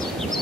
うん。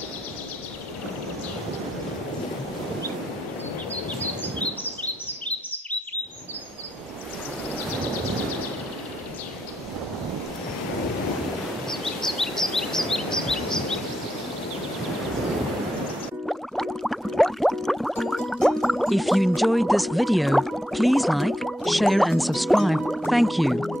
If you enjoyed this video, please like, share and subscribe. Thank you.